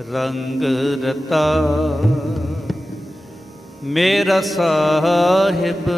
ਰੰਗ ਰਤਾ। ਮੇਰਾ ਸਾਹਿਬ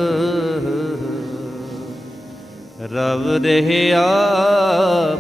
ਰਵ ਰਹਿਆ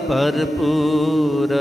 ਭਰਪੂਰ।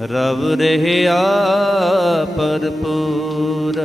ਰਵ ਰਹਿਆ ਭਰਪੂਰ।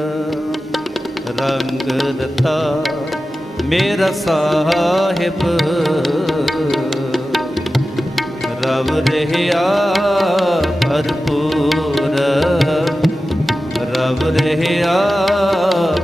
ਰੰਗ ਰਤਾ ਮੇਰਾ ਸਾਹਿਬ। ਰਵ ਰਹਿਆ ਭਰਪੂਰ। ਰਵ ਰਹਿਆ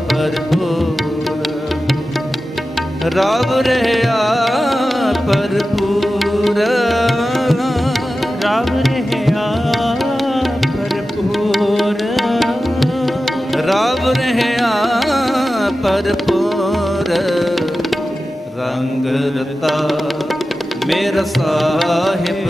ਭਰਪੂਰ। ਰਵ ਰਹਿਆ ਭਰਪੂਰ। ਰਵ ਰਹਿਆ ਭਰਪੂਰ। ਰਵ ਰਹਿਆ ਭਰਪੂਰ। ਰੰਗ ਰਤਾ ਮੇਰਾ ਸਾਹਿਬ।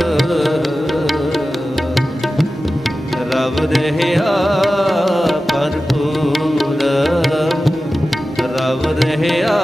ਰਵ ਰਹਿਆ ਭਰਪੂਰ। ਰਵ ਰਹਿਆ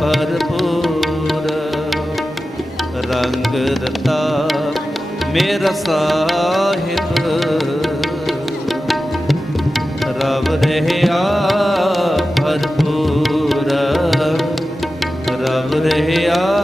ਭਰਪੂਰ। ਰੰਗ ਰਤਾ ਮੇਰਾ ਸਾਹਿਬ। ਰਵ ਰਹਿਆ ਭਰਪੂਰ। ਰਵ ਰਹਿਆ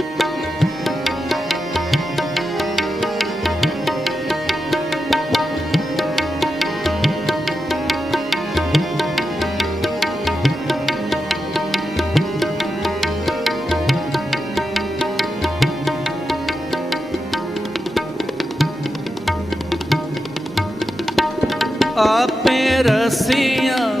ਆਪੇ ਰਸੀਆਂ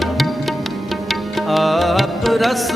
ਆਪ ਰਸ।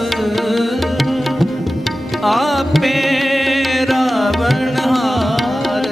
ਆਪੇ ਰਾਵਣ ਹਾਰ।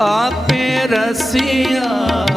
ਆਪੇ ਰਸੀਆਂ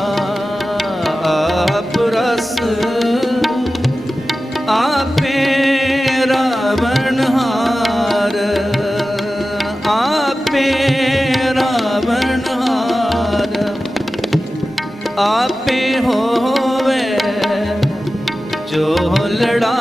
ਆਪੇ ਹੋਵੇ, ਜੋ ਲੜਾ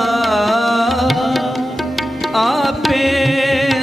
ਆਪੇ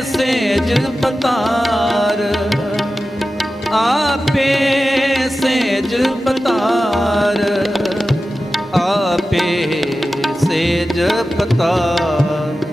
ਸੇਜ ਪਤਾਰ ਆਪੇ ਸੇਜ ਪਤਾਰ ਆਪੇ ਸੇਜ ਪਤਾਰ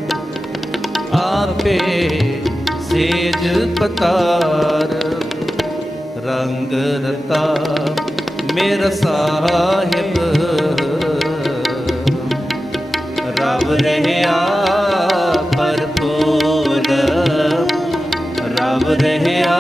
ਆਪੇ ਸੇਜ ਪਤਾਰ ਰੰਗ ਰਤਾ ਮੇਰਾ ਸਾਹਿਬ। ਰਵ ਰਹਿਆ ਭਰਪੂਰ। ਰਵ ਰਹਿਆ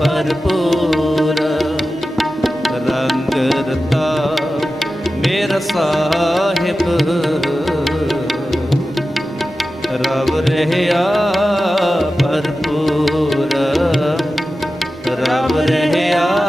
ਭਰਪੂਰ। ਰੰਗ ਰਤਾ ਮੇਰਾ ਸਾਹਿਬ। ਰਵ ਰਹਿਆ ਭਰਪੂਰ। ਰਵ ਰਹਿਆ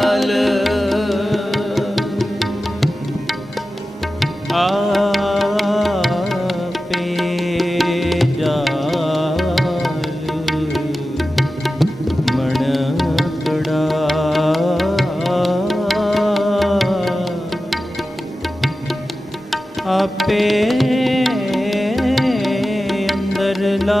ਅੰਦਰ ਲਾ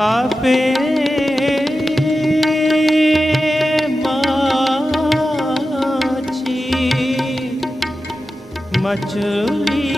ਆਪੇ ਮਾਛੀ ਮਛਲੀ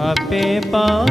ਆਪੇ ਪਾਣੀ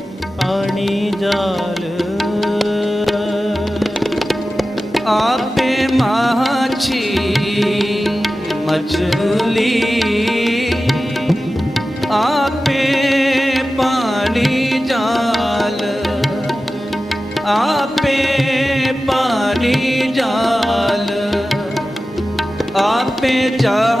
ਆਪੇ ਜਾਲ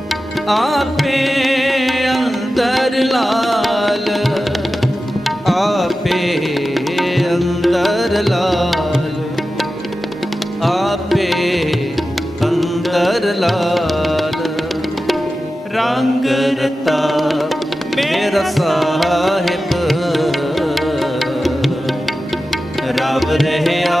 ਰਹਿਆ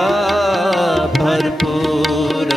ਭਰਪੂਰ।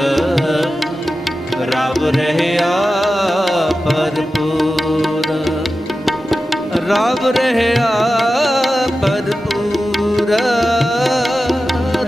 ਰਵ ਰਹਿਆ ਭਰਪੂਰ। ਰਵ ਰਹਿਆ ਭਰਪੂਰ।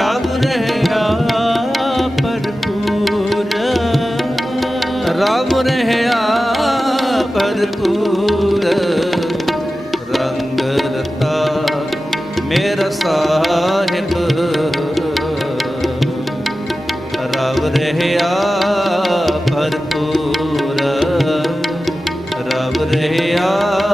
ਰਵ ਰਹਿਆ ਭਰਪੂਰ। ਰਵ ਰਹਿਆ ਭਰਪੂਰ।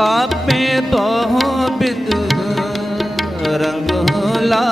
ਆਪੇ ਬਹੁ ਬਿਦ ਰੰਗ ਲਾ।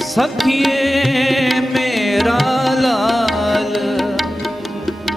ਸਖੀਏ ਮੇਰਾ ਲਾਲ,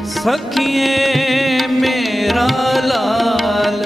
ਸਖੀਏ ਮੇਰਾ ਲਾਲ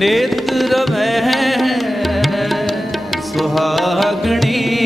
ਨੇਤਰ ਵਹਿ ਸੁਹਾਗਣੀ।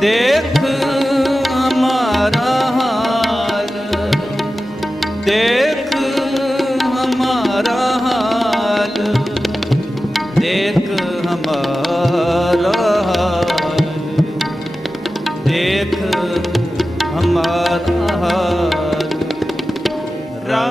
ਦੇ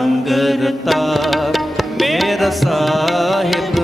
ਰੰਗ ਰਤਾ ਮੇਰਾ ਸਾਹਿਬ।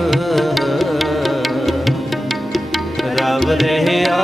ਰਵ ਰਹਿਆ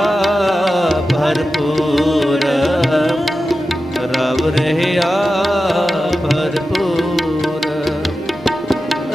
ਭਰਪੂਰ ਰਵ ਰਹਿਆ ਭਰਪੂਰ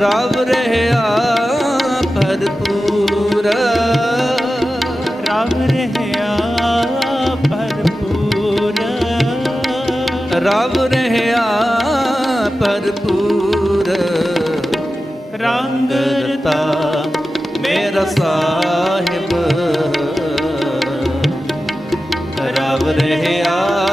ਰਵ ਰਹਿਆ ਭਰਪੂਰ ਰਵ ਰਹਿਆ ਭਰਪੂਰ ਰਵ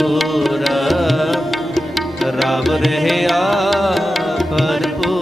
ਭਰਪੂਰ ਰਵ ਰਹਿਆ ਭਰਪੂਰ।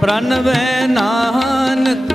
ਪ੍ਰਣਵੈ ਨਾਨਕ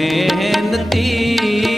ਬੇਨਤੀ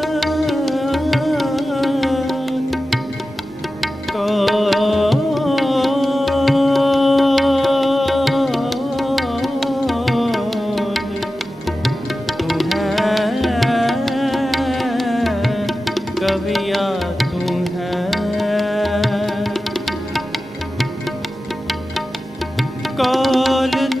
halin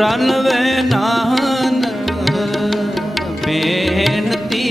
ਪ੍ਰਣ ਵੈ ਨਾਹਨ ਬੇਨਤੀ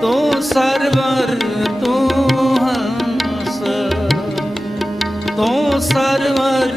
ਤੂੰ ਸਰਵਰ ਤੂੰ ਹੰਸ, ਤੂੰ ਸਰਵਰ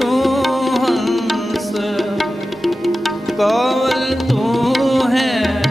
ਤੂੰ ਹੰਸ, ਕਵਲ ਤੂੰ ਹੈ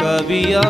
ਕਵਿਆ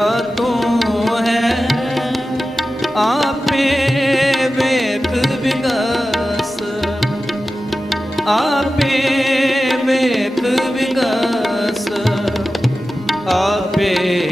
ਆਪੇ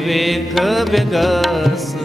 ਵੇਖ ਵਿਗਸ।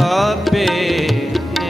ਆਪੇ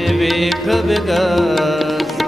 ਵੇਖ ਵਿਗਸ।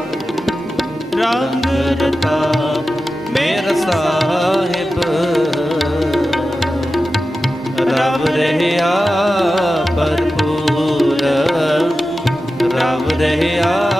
ਰੰਗ ਰਤਾ ਮੇਰਾ ਸਾਹਿਬ। ਰਬ ਰਹਿਆ ਭਰਪੂਰ। ਰਬ ਰਹਿਆ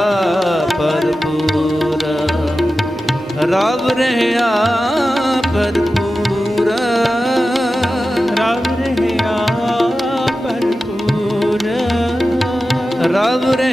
ਭਰਪੂਰ। ਰਬ ਰਹਿਆ ਭਰਪੂਰ।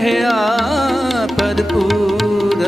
ਰਹਿਆ ਭਰਪੂਰ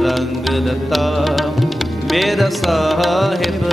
ਰੰਗ ਲਤਾ ਮੇਰਾ ਸਾਹਿਬ।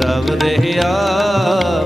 ਰਵ ਰਹਿਆ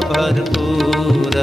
ਭਰਪੂਰ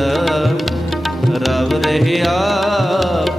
ਰਵ ਰਹਿਆ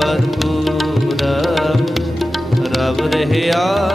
ਭਰਪੂਰ ਰਵ ਰਹਿਆ